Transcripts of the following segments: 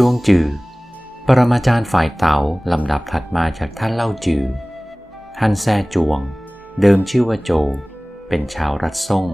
จวงจือ ปรมาจารย์ฝ่ายเต๋าลำดับถัดมาจากท่านเล่าจือ ท่านแซ่จวง เดิมชื่อว่าโจ เป็นชาวรัดซ่ง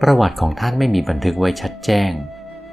ประวัติของท่านไม่มีบันทึกไว้ชัดแจ้ง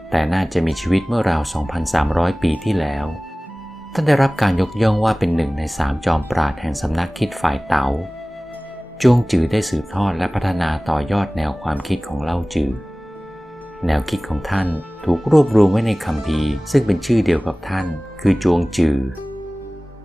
แต่น่าจะมีชีวิตเมื่อราว 2,300 ปีที่แล้ว ท่านได้รับการยกย่องว่าเป็นหนึ่งในสามจอมปราดแห่งสำนักคิดฝ่ายเต๋าจวงจือได้สืบทอดและพัฒนาต่อยอดแนวความคิดของเล่าจือ แนวคิดของท่านถูกรวบรวมไว้ในคำพีซึ่งเป็นชื่อเดียวกับท่าน คือจวงจือ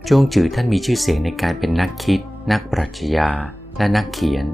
จวงจือท่านมีชื่อเสียงในการเป็นนักคิด นักปรัชญา และนักเขียน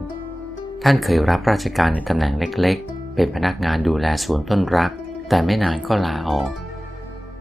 ท่านเคยรับราชการในตำแหน่งเล็กๆ เป็นพนักงานดูแลสวนต้นรัก แต่ไม่นานก็ลาออก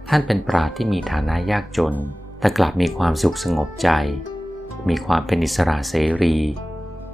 ท่านเป็นปราชญ์ที่มีฐานะยากจน แต่กลับมีความสุขสงบใจ มีความเป็นอิสระเสรี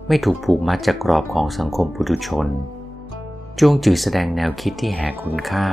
ไม่ถูกผูกมัดจากกรอบของสังคมปุถุชน จวงจือแสดงแนวคิดที่แหกคุณค่า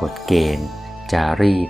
กฎเกณฑ์ จารีต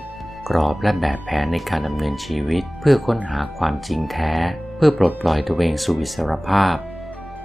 กรอบและแบบแผนในการดำเนินชีวิต เพื่อค้นหาความจริงแท้ เพื่อปลดปล่อยตัวเองสู่อิสรภาพ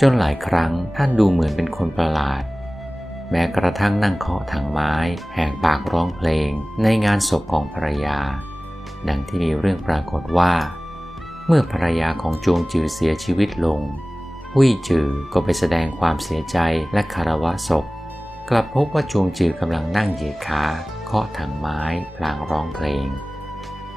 จนหลายครั้งท่านดูเหมือนเป็นคนประหลาด แม้กระทั่งนั่งเคาะถังไม้ แหกปากร้องเพลง ในงานศพของภรรยา ดังที่มีเรื่องปรากฏว่า เมื่อภรรยาของจวงจือเสียชีวิตลง หุยจือก็ไปแสดงความเสียใจและคารวะศพ กลับพบว่าจวงจือกำลังนั่งเหยียดขาเคาะถังไม้พลางร้องเพลง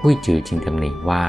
หุยจือจึงตำหนิว่า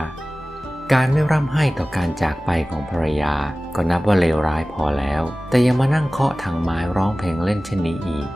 การไม่ร่ำไห้ต่อการจากไปของภรรยา ก็นับว่าเลวร้ายพอแล้ว แต่ยังมานั่งเคาะถังไม้ร้องเพลงเล่นเช่นนี้อีก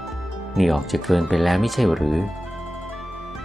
นี่ออกจะเกินไปแล้วไม่ใช่หรือ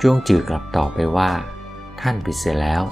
จวงจือกลับตอบไปว่า ท่านผิดเสียแล้ว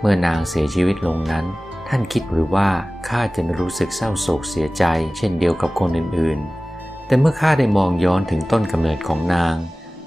เมื่อนางเสียชีวิตลงนั้น ท่านคิดหรือว่าข้าจะไม่รู้สึกเศร้าโศกเสียใจ เช่นเดียวกับคนอื่นๆ แต่เมื่อข้าได้มองย้อนถึงต้นกำเนิดของนาง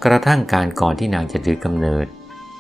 กระทั่งการก่อนที่นางจะถือกำเนิด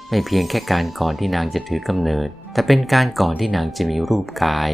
ไม่เพียงแค่การก่อนที่นางจะถือกำเนิด แต่เป็นการก่อนที่นางจะมีรูปกาย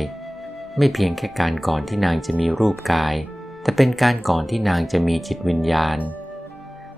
ไม่เพียงแค่การก่อนที่นางจะมีรูปกาย แต่เป็นการก่อนที่นางจะมีจิตวิญญาณ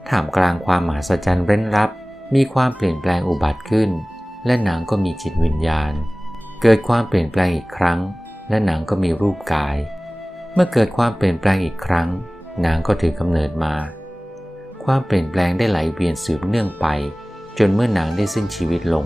ท่ามกลางความมหัศจรรย์เร้นลับ มีความเปลี่ยนแปลงอุบัติขึ้น และนางก็มีจิตวิญญาณ เกิดความเปลี่ยนแปลงอีกครั้ง และนางก็มีรูปกาย เมื่อเกิดความเปลี่ยนแปลงอีกครั้ง นางก็ถือกำเนิดมา ความเปลี่ยนแปลงได้ไหลเวียนสืบเนื่องไป จนเมื่อนางได้สิ้นชีวิตลง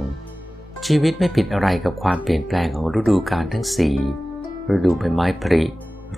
ชีวิตไม่ผิดอะไรกับความเปลี่ยนแปลงของฤดูกาลทั้งสี่ฤดูใบไม้ผลิ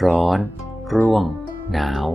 ร้อน ร่วง หนาว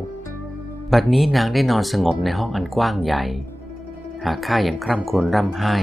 บัดนี้นางได้นอนสงบในห้องอันกว้างใหญ่ หากข้ายังคร่ำครวญร่ำไห้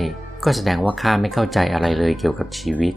ก็แสดงว่าข้าไม่เข้าใจอะไรเลยเกี่ยวกับชีวิต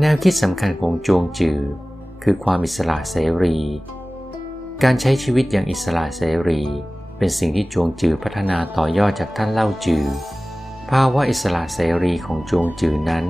แนวคิดสำคัญของจวงจือ คือความอิสระเสรี การใช้ชีวิตอย่างอิสระเสรี เป็นสิ่งที่จวงจือพัฒนาต่อยอดจากท่านเล่าจือ ภาวะอิสระเสรีของจวงจือนั้น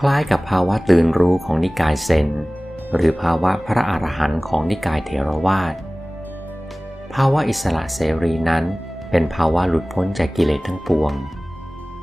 คล้ายกับภาวะตื่นรู้ของนิกายเซน หรือภาวะพระอรหันต์ของนิกายเถรวาท ภาวะอิสระเสรีนั้น เป็นภาวะหลุดพ้นจากกิเลสทั้งปวง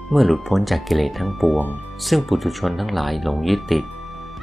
เมื่อหลุดพ้นจากกิเลสทั้งปวง ซึ่งปุถุชนทั้งหลายหลงยึดติด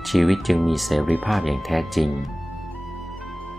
ชีวิตจึงมีเสรีภาพอย่างแท้จริง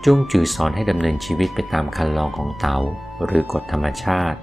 จงจือสอนให้ดำเนินชีวิตไปตามคันลองของเตาหรือกฎธรรมชาติ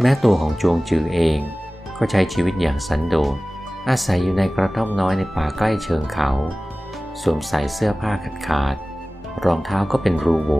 แม้ตัวของจวงจือเองก็ใช้ชีวิตอย่างสันโดษอาศัยอยู่ในกระท่อมน้อยในป่าใกล้เชิงเขา สวมใส่เสื้อผ้าขาดขาด รองเท้าก็เป็นรูโว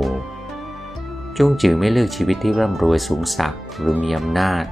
จงจือไม่เลือกชีวิตที่ร่ำรวยสูงสักหรือมีอำนาจ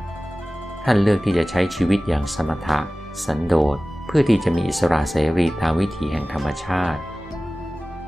ท่านเลือกที่จะใช้ชีวิตอย่างสมถะ สันโดษเพื่อที่จะมีอิสระเสรีตามวิถีแห่งธรรมชาติ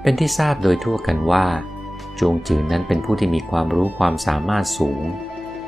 เป็นที่ทราบโดยทั่วกันว่าจงจือนั้นเป็นผู้ที่มีความรู้ความสามารถสูง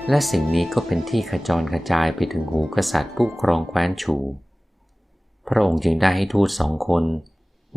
และสิ่งนี้ก็เป็นที่ขจรกระจายไปถึงหูกษัตริย์ผู้ครองแคว้นฉู พระองค์จึงได้ให้ทูตสองคน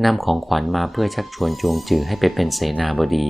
นำของขวัญมาเพื่อชักชวนจวงจือให้ไปเป็นเสนาบดี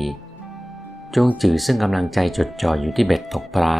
จวงจือซึ่งกำลังใจจดจ่ออยู่ที่เบ็ดตกปลา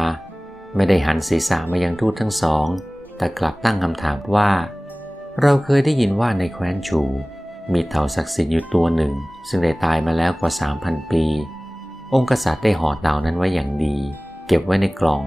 ไม่ได้หันศีรษะมายังทูตทั้งสอง แต่กลับตั้งคำถามว่า เราเคยได้ยินว่าในแคว้นฉูมีเต่าศักดิ์สิทธิ์อยู่ตัวหนึ่ง ซึ่งได้ตายมาแล้วกว่า 3,000 ปี องค์กษัตริย์ได้ห่อเต่านั้นไว้อย่างดี เก็บไว้ในกล่อง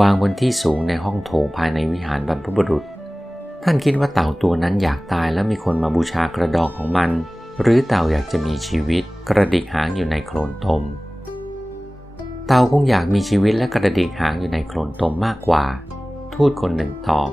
วางบนที่สูงในห้องโถงภายในวิหารบรรพบุรุษ ท่านคิดว่าเต่าตัวนั้นอยากตายแล้วมีคนมาบูชากระดองของมัน หรือเต่าอยากจะมีชีวิต กระดิกหางอยู่ในโคลนตม เต่าคงอยากมีชีวิตและกระดิกหางอยู่ในโคลนตมมากกว่า ทูตคนหนึ่งตอบ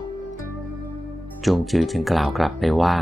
จงจือจึงกล่าวกลับไปว่า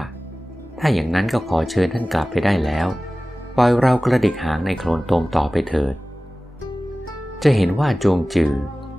ถ้าอย่างนั้นก็ขอเชิญท่านกลับไปได้แล้ว ปล่อยเรากระดิกหางในโคลนตมต่อไปเถิด จะเห็นว่าจงจือ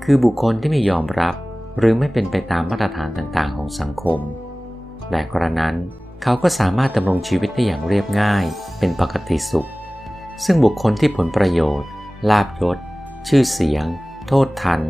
คือบุคคลที่ไม่ยอมรับ หรือไม่เป็นไปตามมาตรฐานต่างๆ ของสังคม แต่กระนั้นเขาก็สามารถดำรงชีวิตได้อย่างเรียบง่าย เป็นปกติสุข ซึ่งบุคคลที่ผลประโยชน์ ลาบยศ ชื่อเสียง โทษทัน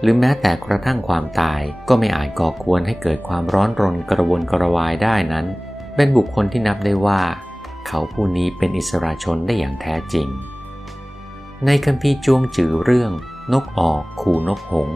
หรือแม้แต่กระทั่งความตายก็ไม่อาจก่อควรให้เกิดความร้อนรนกระวนกระวายได้นั้น เป็นบุคคลที่นับได้ว่า เขาผู้นี้เป็นอิสระชนได้อย่างแท้จริง ในคัมภีร์จวงจือเรื่องนกออกขู่นกหง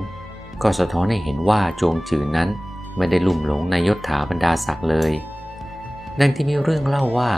ก็สะท้อนให้เห็นว่าจวงจือนั้นไม่ได้ลุ่มหลงในยศถาบรรดาศักดิ์เลย ดังที่มีเรื่องเล่าว่า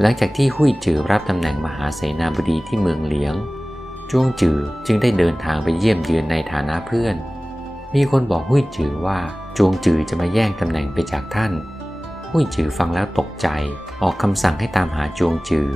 หลังจากที่หุยจือรับตำแหน่งมหาเสนาบดีที่เมืองเหลียงจวงจือจึงได้เดินทางไปเยี่ยมเยือนในฐานะเพื่อน มีคนบอกหุยจือว่าจวงจือจะมาแย่งตำแหน่งไปจากท่าน หุยจือฟังแล้วตกใจ ออกคำสั่งให้ตามหาจวงจือ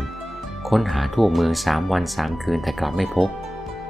ค้นหาทั่วเมืองสามวันสามคืนแต่กลับไม่พบ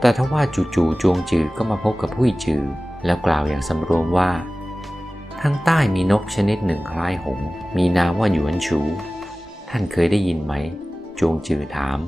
แต่ทว่าจู่ๆจวงจือก็มาพบกับหุยจือ แล้วกล่าวอย่างสำรวมว่าทางใต้มีนกชนิดหนึ่งคล้ายหง มีนามว่าหยวนฉูท่านเคยได้ยินไหม จวงจือถาม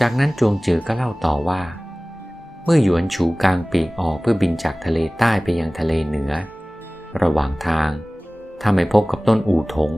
จากนั้นจวงจือก็เล่าต่อว่า เมื่อหยวนฉูกลางปีกออกเพื่อบินจากทะเลใต้ไปยังทะเลเหนือ ระหว่างทาง ถ้าไม่พบกับต้นอู่ถง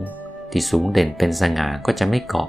ที่สูงเด่นเป็นสง่าก็จะไม่เกาะ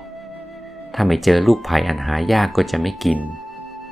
ถ้าไม่เจอลูกไผ่อันหายากก็จะไม่กิน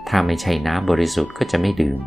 ถ้าไม่ใช่น้ำบริสุทธิ์ก็จะไม่ดื่ม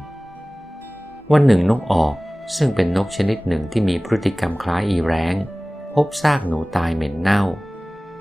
วันหนึ่งนกออกซึ่งเป็นนกชนิดหนึ่งที่มีพฤติกรรมคล้ายอีแร้ง พบซากหนูตายเหม็นเน่า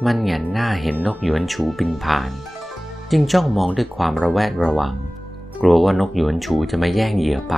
มันแงนหน้าเห็นนกหยวนฉูบินผ่าน จึงจ้องมองด้วยความระแวดระวัง กลัวว่านกหยวนฉูจะมาแย่งเหยื่อไป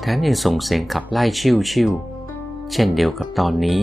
แถมยังส่งเสียงขับไล่ชิ่วชิว เช่นเดียวกับตอนนี้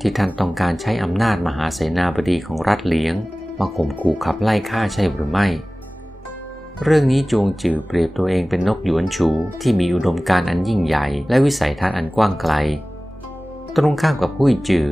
ที่ท่านต้องการใช้อำนาจมหาเสนาบดีของรัฐเลียง มาข่มขู่ขับไล่ฆ่าใช่หรือไม่ เรื่องนี้จวงจือเปรียบตัวเองเป็นนกหยวนฉูที่มีอุดมการอันยิ่งใหญ่ และวิสัยทัศน์อันกว้างไกล ตรงข้ามกับผู้จือ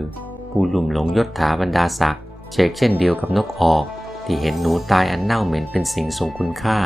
ผู้ลุ่มหลงยศถาบรรดาศักดิ์เชกเช่นเดียวกับนกออก ที่เห็นหนูตายอันเน่าเหม็นเป็นสิ่งทรงคุณค่า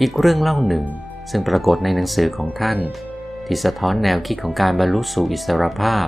อีกเรื่องเล่าหนึ่ง ซึ่งปรากฏในหนังสือของท่าน ที่สะท้อนแนวคิดของการบรรลุสู่อิสรภาพ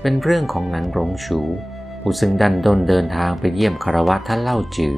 เป็นเรื่องของนันหลงฉูผู้ซึ่งดันด้นเดินทางไปเยี่ยมคารวะท่านเล่าจือ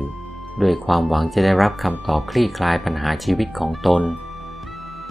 ด้วยความหวังจะได้รับคำตอบคลี่คลายปัญหาชีวิตของตน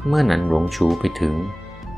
เมื่อนั้นหลวงชูไปถึง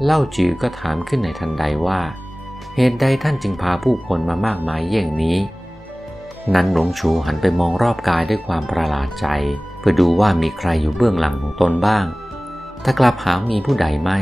เล่าจือก็ถามขึ้นในทันใดว่า เหตุใดท่านจึงพาผู้คนมามากมายเยี่ยงนี้ นั้นหลวงชูหันไปมองรอบกายด้วยความประหลาดใจ เพื่อดูว่ามีใครอยู่เบื้องหลังของตนบ้าง ถ้ากลับหามีผู้ใดไม่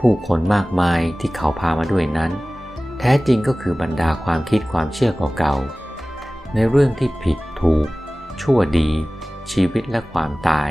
ผู้คนมากมายที่เขาพามาด้วยนั้น แท้จริงก็คือบรรดาความคิดความเชื่อเก่าๆในเรื่องที่ผิดถูก ชั่วดี ชีวิตและความตาย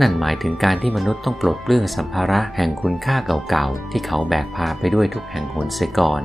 นั่นหมายถึงการที่มนุษย์ต้องปลดเปลื้องสัมภาระแห่งคุณค่าเก่าๆที่เขาแบกพาไปด้วยทุกแห่งหนเสียก่อน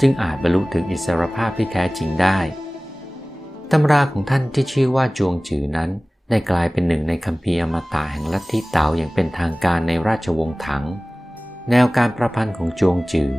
จึงอาจบรรลุถึงอิสรภาพที่แท้จริงได้ตำราของท่านที่ชื่อว่าจวงจือนั้นได้กลายเป็นหนึ่งในคัมภีร์อมตะแห่งลัทธิเตาอย่างเป็นทางการในราชวงศ์ถัง แนวการประพันธ์ของจวงจือ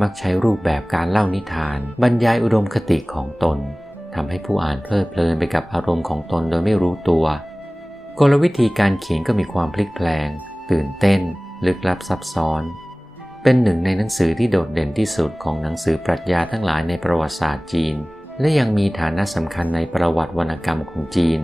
มักใช้รูปแบบการเล่านิทาน บรรยายอุดมคติของตนทำให้ผู้อ่านเพลิดเพลินไปกับอารมณ์ของตนโดยไม่รู้ตัว กลวิธีการเขียนก็มีความพลิกแปลง ตื่นเต้น ลึกลับซับซ้อน เป็นหนึ่งในหนังสือที่โดดเด่นที่สุดของหนังสือปรัชญาทั้งหลายในประวัติศาสตร์จีน และยังมีฐานะสำคัญในประวัติวรรณกรรมของจีน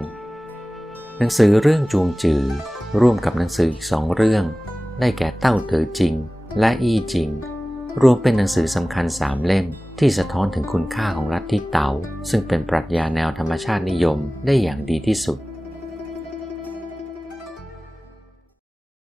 หนังสือเรื่องจวงจือ ร่วมกับหนังสืออีกสองเรื่อง ได้แก่เต้าเต๋อจริง และอี้จิง รวมเป็นหนังสือสำคัญสามเล่มที่สะท้อนถึงคุณค่าของรัฐที่เต๋าซึ่งเป็นปรัชญาแนวธรรมชาตินิยมได้อย่างดีที่สุด